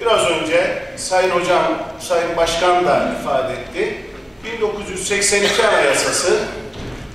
Biraz önce Sayın Hocam, Sayın Başkan da ifade etti. 1982 Anayasası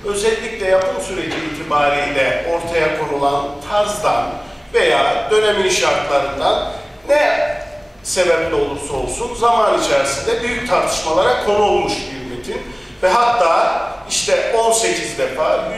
özellikle yapım süreci itibariyle ortaya konulan tarzdan veya dönemin şartlarından ne sebeple olursa olsun zaman içerisinde büyük tartışmalara konu olmuş bir metin. Ve hatta işte 18 defa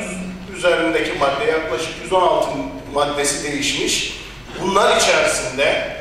100 üzerindeki madde yaklaşık 116 maddesi değişmiş. Bunlar içerisinde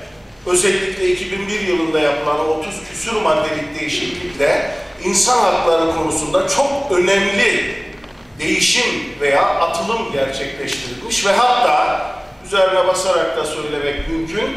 özellikle 2001 yılında yapılan 30 küsür maddelik değişiklikle insan hakları konusunda çok önemli değişim veya atılım gerçekleştirilmiş ve hatta üzerine basarak da söylemek mümkün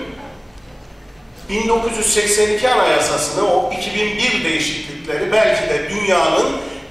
1982 Anayasası'nı o 2001 değişiklikleri belki de dünyanın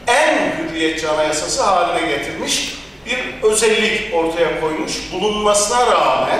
en hürriyetçi anayasası haline getirmiş bir özellik ortaya koymuş bulunmasına rağmen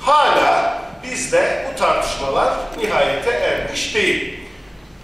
hala bizde bu tartışmalar nihayete ermiş değil.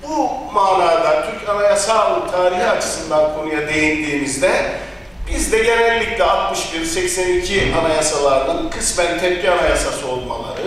Bu manada Türk anayasal tarihi açısından konuya değindiğimizde bizde genellikle 61-82 anayasalarının kısmen tepki anayasası olmaları,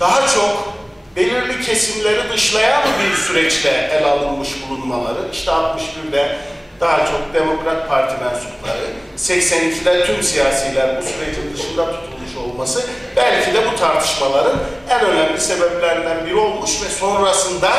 daha çok belirli kesimleri dışlayan bir süreçle ele alınmış bulunmaları, işte 61'de daha çok Demokrat Parti mensupları, 82'de tüm siyasiler bu sürecin dışında tutulmuş olması belki de bu tartışmaların en önemli sebeplerinden biri olmuş ve sonrasında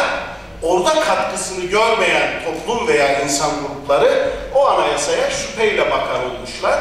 orada katkısını görmeyen toplum veya insan grupları o anayasaya şüpheyle bakar olmuşlar.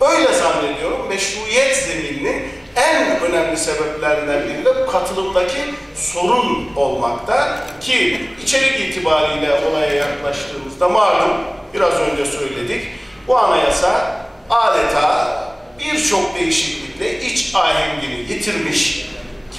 Öyle zannediyorum meşruiyet zemininin en önemli sebeplerinden biri de bu katılımdaki sorun olmakta ki içerik itibariyle olaya yaklaştığımızda malum biraz önce söyledik bu anayasa adeta birçok değişiklikle iç ahengini yitirmiş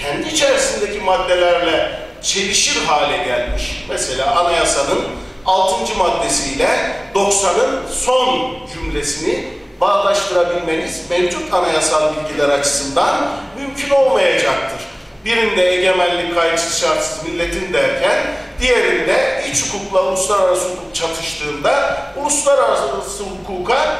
kendi içerisindeki maddelerle çelişir hale gelmiş. Mesela anayasanın 6. maddesiyle 90'ın son cümlesini bağdaştırabilmeniz mevcut anayasal bilgiler açısından mümkün olmayacaktır. Birinde egemenlik kayıtsız şartsız milletin derken diğerinde iç hukukla uluslararası hukuk çatıştığında uluslararası hukuka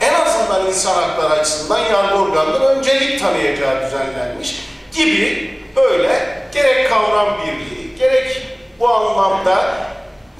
en azından insan hakları açısından yargı organının öncelik tanıyacağı düzenlenmiş gibi böyle gerek kavram birliği gerek bu anlamda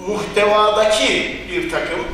muhtevadaki bir takım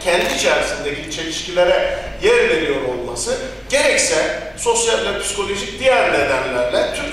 kendi içerisindeki çelişkilere yer veriyor olması gerekse sosyal ve psikolojik diğer nedenlerle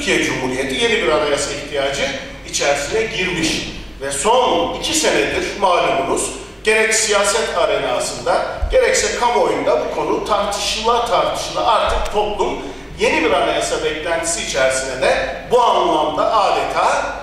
Türkiye Cumhuriyeti yeni bir anayasa ihtiyacı içerisine girmiş. Ve son iki senedir malumunuz gerek siyaset arenasında gerekse kamuoyunda bu konu tartışıla tartışıla artık toplum yeni bir anayasa beklentisi içerisine de bu anlamda adeta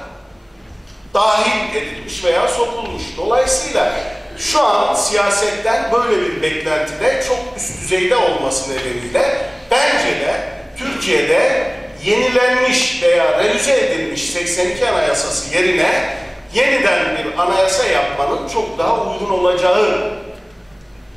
dahil edilmiş veya sokulmuş. Dolayısıyla şu an siyasetten böyle bir beklentide çok üst düzeyde olması nedeniyle bence de Türkiye'de yenilenmiş veya revize edilmiş 82 Anayasası yerine yeniden bir anayasa yapmanın çok daha uygun olacağı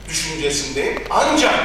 düşüncesindeyim. Ancak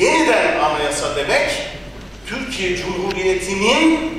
yeniden anayasa demek Türkiye Cumhuriyeti'nin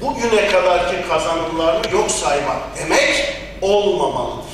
bugüne kadarki kazanımlarını yok saymak demek olmamalıdır.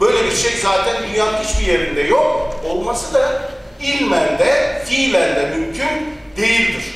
Böyle bir şey zaten dünyanın hiçbir yerinde yok. Olması da ilmen de fiilen de mümkün değildir.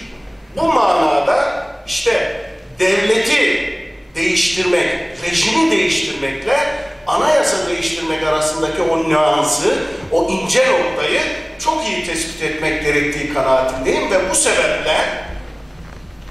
Bu manada işte devleti değiştirmek, rejimi değiştirmekle anayasa değiştirmek arasındaki o nüansı, o ince noktayı çok iyi tespit etmek gerektiği kanaatindeyim ve bu sebeple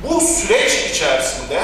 bu süreç içerisinde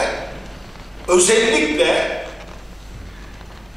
özellikle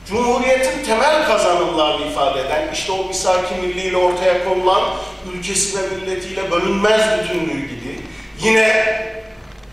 Cumhuriyetin temel kazanımlarını ifade eden, işte o misaki milliyle ortaya konulan ülkesi ve milletiyle bölünmez bütünlüğü gibi, yine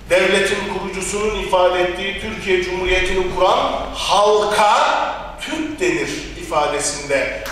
devletin kurucusunun ifade ettiği Türkiye Cumhuriyeti'ni kuran halka Türk denir ifadesinde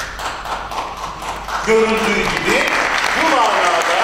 görüldüğü gibi bu manada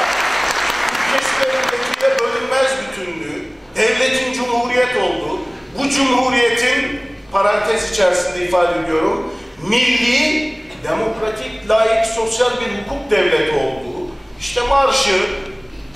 ülkesi ve milletiyle bölünmez bütünlüğü, devletin cumhuriyet olduğu, bu cumhuriyetin parantez içerisinde ifade ediyorum, milli, demokratik, layık, sosyal bir hukuk devleti olduğu, işte marşı,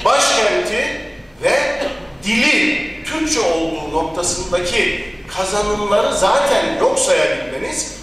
başkenti ve dili Türkçe olduğu noktasındaki kazanımları zaten yok sayabilmeniz,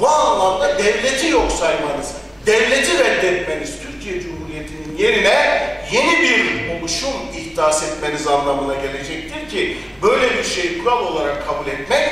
bu anlamda devleti yok saymanız, devleti reddetmeniz Türkiye Cumhuriyeti'nin yerine yeni bir oluşum ihdas etmeniz anlamına gelecektir ki böyle bir şeyi kural olarak kabul etmek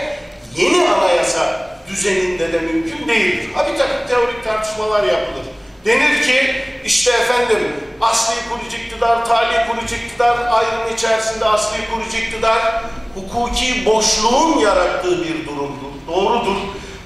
yeni anayasa düzeninde de mümkün değildir. Ha bir takım teorik tartışmalar yapılır. Denir ki işte efendim asli kurucu iktidar, tali kurucu iktidar ayrımı içerisinde asli kurucu iktidar hukuki boşluğun yarattığı bir durumdur. Doğrudur.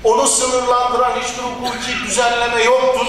Onu sınırlandıran hiçbir hukuki düzenleme yoktur.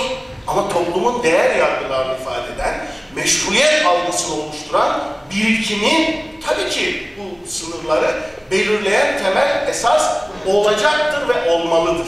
Ama toplumun değer yargılarını ifade eden, meşruiyet algısını oluşturan birikimi tabii ki bu sınırları belirleyen temel esas olacaktır ve olmalıdır.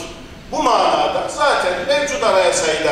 Bu manada zaten mevcut anayasayı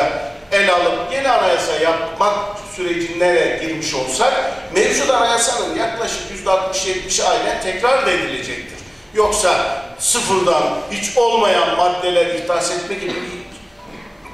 da el alıp yeni anayasa yapmak sürecine girmiş olsak mevcut anayasanın yaklaşık %60-70'i aynen tekrar edilecektir. Yoksa sıfırdan hiç olmayan maddeler ihdas etme gibi bir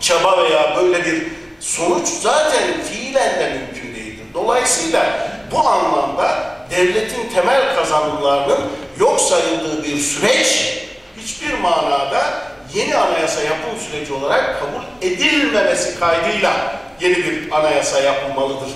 çaba veya böyle bir sonuç zaten fiilen de mümkün değildir. Dolayısıyla bu anlamda devletin temel kazanımlarının yok sayıldığı bir süreç hiçbir manada yeni anayasa yapım süreci olarak kabul edilmemesi kaydıyla yeni bir anayasa yapılmalıdır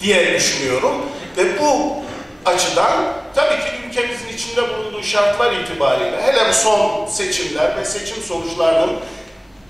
diye düşünüyorum. Ve bu açıdan tabii ki ülkemizin içinde bulunduğu şartlar itibariyle hele bu son seçimler ve seçim sonuçlarının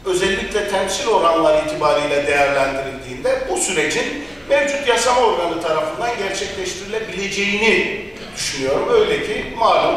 özellikle temsil oranları itibariyle değerlendirildiğinde bu sürecin mevcut yasama organı tarafından gerçekleştirilebileceğini düşünüyorum. Öyle ki malum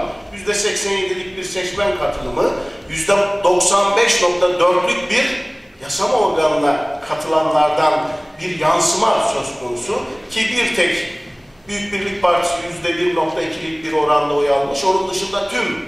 %87'lik bir seçmen katılımı %95.4'lük bir yasama organına katılanlardan bir yansıma söz konusu ki bir tek Büyük Birlik Partisi %1.2'lik bir oranda oy almış. Onun dışında tüm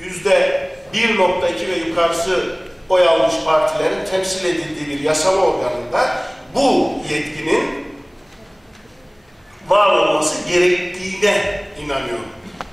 %1.2 ve yukarısı oy almış partilerin temsil edildiği bir yasama organında bu yetkinin var olması gerektiğine inanıyorum.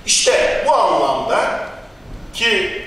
İşte bu anlamda ki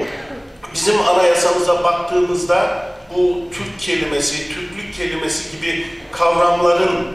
bizim anayasamıza baktığımızda bu Türk kelimesi, Türklük kelimesi gibi kavramların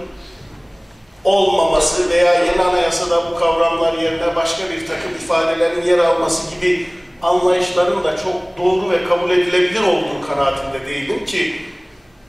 olmaması veya yeni anayasada bu kavramlar yerine başka bir takım ifadelerin yer alması gibi anlayışların da çok doğru ve kabul edilebilir olduğu kanaatinde değilim ki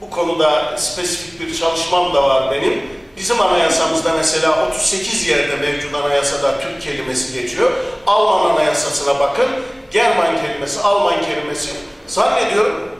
bu konuda spesifik bir çalışmam da var benim. Bizim anayasamızda mesela 38 yerde mevcut anayasada Türk kelimesi geçiyor. Alman anayasasına bakın. German kelimesi, Alman kelimesi zannediyorum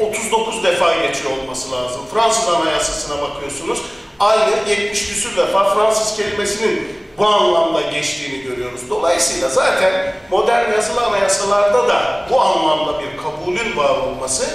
39 defa geçiyor olması lazım. Fransız anayasasına bakıyorsunuz. Aynı 70 küsür defa Fransız kelimesinin bu anlamda geçtiğini görüyoruz. Dolayısıyla zaten modern yazılı anayasalarda da bu anlamda bir kabulün var olması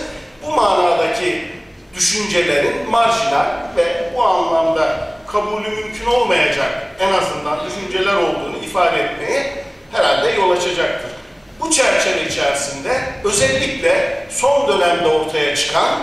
bu manadaki düşüncelerin marjinal ve bu anlamda kabulü mümkün olmayacak en azından düşünceler olduğunu ifade etmeye herhalde yol açacaktır. Bu çerçeve içerisinde özellikle son dönemde ortaya çıkan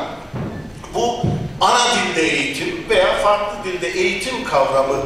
bu ana dilde eğitim veya farklı dilde eğitim kavramı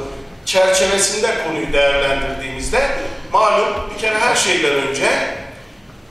çerçevesinde konuyu değerlendirdiğimizde malum bir kere her şeyden önce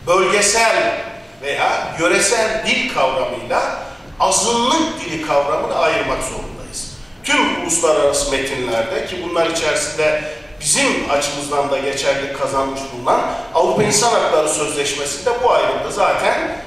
bölgesel veya yöresel dil kavramıyla azınlık dili kavramını ayırmak zorundayız. Tüm uluslararası metinlerde ki bunlar içerisinde bizim açımızdan da geçerli kazanmış bulunan Avrupa İnsan Hakları Sözleşmesi'nde bu ayrımda zaten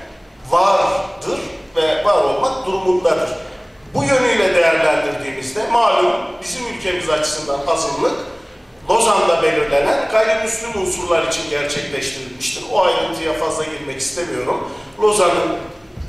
vardır ve var olmak durumundadır. Bu yönüyle değerlendirdiğimizde malum bizim ülkemiz açısından azınlık Lozan'da belirlenen gayrimüslim unsurlar için gerçekleştirilmiştir. O ayrıntıya fazla girmek istemiyorum. Lozan'ın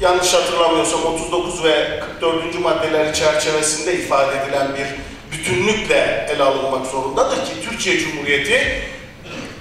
yanlış hatırlamıyorsam 39 ve 44. maddeleri çerçevesinde ifade edilen bir bütünlükle ele alınmak zorundadır ki Türkiye Cumhuriyeti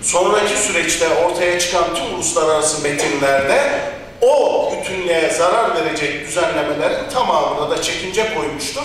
sonraki süreçte ortaya çıkan tüm uluslararası metinlerde o bütünlüğe zarar verecek düzenlemelerin tamamına da çekince koymuştur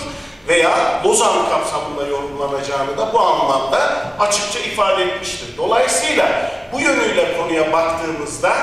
veya Lozan kapsamında yorumlanacağını da bu anlamda açıkça ifade etmiştir. Dolayısıyla bu yönüyle konuya baktığımızda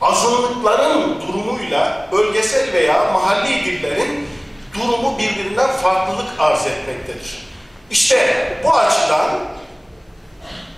azınlıkların durumuyla bölgesel veya mahalli dillerin durumu birbirinden farklılık arz etmektedir. İşte bu açıdan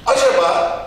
acaba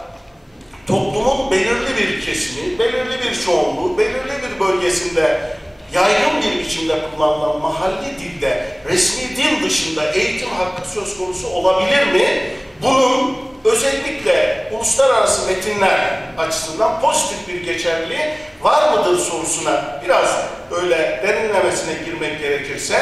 toplumun belirli bir kesimi, belirli bir çoğunluğu, belirli bir bölgesinde yaygın bir biçimde kullanılan mahalli dilde resmi dil dışında eğitim hakkı söz konusu olabilir mi? Bunun özellikle uluslararası metinler açısından pozitif bir geçerliliği var mıdır sorusuna biraz öyle derinlemesine girmek gerekirse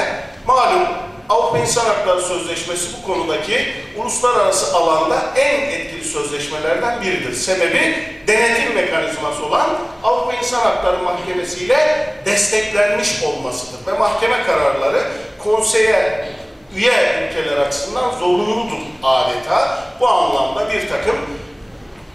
malum Avrupa İnsan Hakları Sözleşmesi bu konudaki uluslararası alanda en etkili sözleşmelerden biridir. Sebebi denetim mekanizması olan Avrupa İnsan Hakları Mahkemesi ile desteklenmiş olmasıdır. Ve mahkeme kararları konseye üye ülkeler açısından zorunludur adeta. Bu anlamda bir takım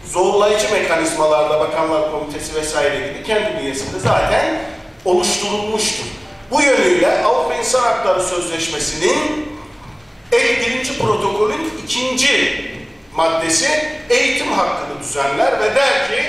zorlayıcı mekanizmalarla Bakanlar Komitesi vesaire gibi kendi bünyesinde zaten oluşturulmuştur. Bu yönüyle Avrupa İnsan Hakları Sözleşmesi'nin ek birinci protokolün ikinci maddesi eğitim hakkını düzenler ve der ki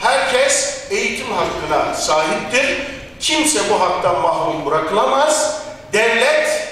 herkes eğitim hakkına sahiptir. Kimse bu haktan mahrum bırakılamaz. Devlet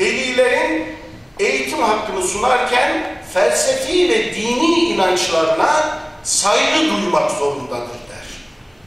velilerin eğitim hakkını sunarken felsefi ve dini inançlarına saygı duymak zorundadır.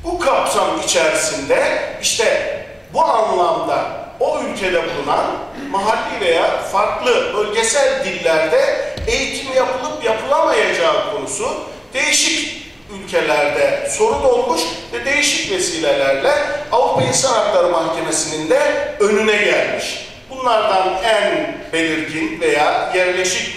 Bu kapsam içerisinde işte bu anlamda o ülkede bulunan mahalli veya farklı bölgesel dillerde eğitim yapılıp yapılamayacağı konusu değişik ülkelerde sorun olmuş ve değişik vesilelerle Avrupa İnsan Hakları Mahkemesi'nin de önüne gelmiş. Bunlardan en belirgin veya yerleşik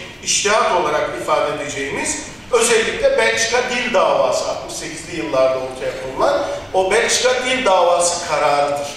iştihat olarak ifade edeceğimiz özellikle Belçika Dil Davası 68'li yıllarda ortaya konulan o Belçika Dil Davası kararıdır.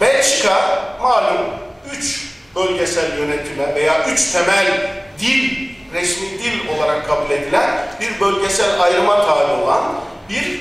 Belçika malum üç bölgesel yönetime veya üç temel dil, resmi dil olarak kabul edilen bir bölgesel ayrıma tabi olan bir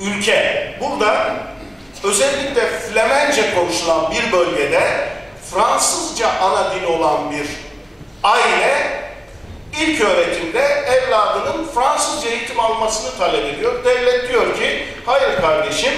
ülke. Burada özellikle Flemence konuşulan bir bölgede Fransızca ana dil olan bir aile ilk öğretimde evladının Fransızca eğitim almasını talep ediyor. Devlet diyor ki, hayır kardeşim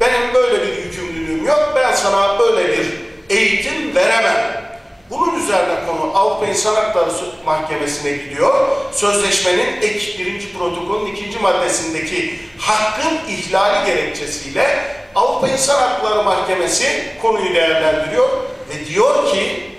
benim böyle bir yükümlülüğüm yok, ben sana böyle bir eğitim veremem. Bunun üzerine konu Avrupa İnsan Hakları Mahkemesi'ne gidiyor. Sözleşmenin ek birinci protokolün ikinci maddesindeki hakkın ihlali gerekçesiyle Avrupa İnsan Hakları Mahkemesi konuyu değerlendiriyor ve diyor ki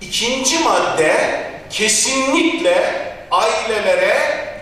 ikinci madde kesinlikle ailelere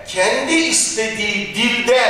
kendi istediği dilde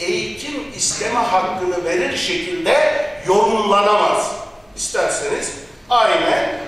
eğitim isteme hakkını verir şekilde yorumlanamaz. İsterseniz aynen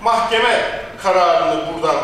mahkeme kararını buradan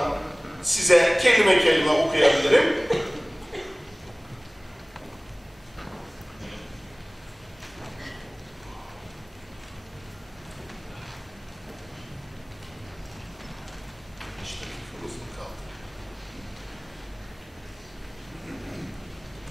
size kelime kelime okuyabilirim.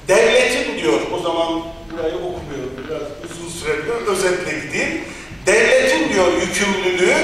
Devletin diyor, o zaman burayı okumuyorum, biraz uzun sürebiliyor, özetle gideyim. Devletin diyor yükümlülüğü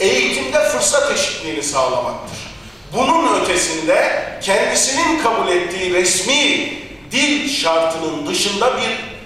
eğitimde fırsat eşitliğini sağlamaktır. Bunun ötesinde kendisinin kabul ettiği resmi dil şartının dışında bir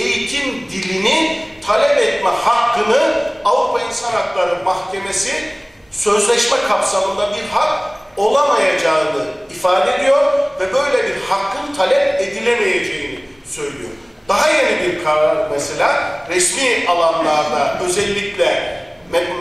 eğitim dilini talep etme hakkını Avrupa İnsan Hakları Mahkemesi sözleşme kapsamında bir hak olamayacağını ifade ediyor ve böyle bir hakkın talep edilemeyeceğini söylüyor. Daha yeni bir karar mesela resmi alanlarda özellikle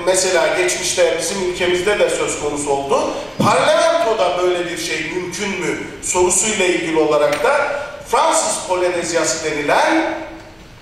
mesela geçmişte bizim ülkemizde de söz konusu oldu. Parlamentoda böyle bir şey mümkün mü sorusuyla ilgili olarak da Fransız Polenezyası denilen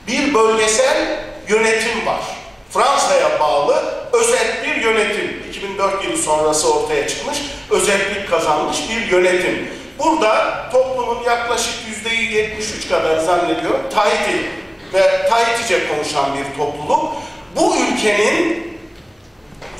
bir bölgesel yönetim var. Fransa'ya bağlı özel bir yönetim. 2004 yılı sonrası ortaya çıkmış, özellik kazanmış bir yönetim. Burada toplumun yaklaşık %73 kadar zannediyorum Tahiti ve Tahitice konuşan bir topluluk. Bu ülkenin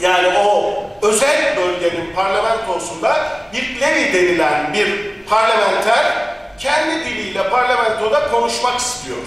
yani o özel bölgenin parlamentosunda bir Levi denilen bir parlamenter kendi diliyle parlamentoda konuşmak istiyor.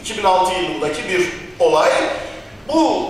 2006 yılındaki bir olay. Bu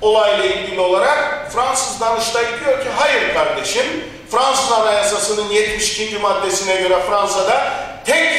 olayla ilgili olarak Fransız Danıştay diyor ki hayır kardeşim Fransız Anayasası'nın 72. maddesine göre Fransa'da tek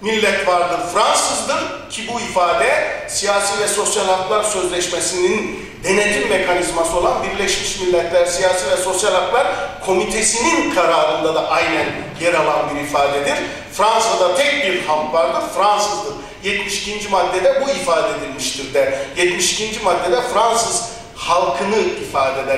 millet vardır, Fransızdır ki bu ifade Siyasi ve Sosyal Haklar Sözleşmesi'nin denetim mekanizması olan Birleşmiş Milletler Siyasi ve Sosyal Haklar Komitesi'nin kararında da aynen yer alan bir ifadedir. Fransa'da tek bir halk vardır, Fransızdır. 72. maddede bu ifade edilmiştir der. 72. maddede Fransız halkını ifade eder.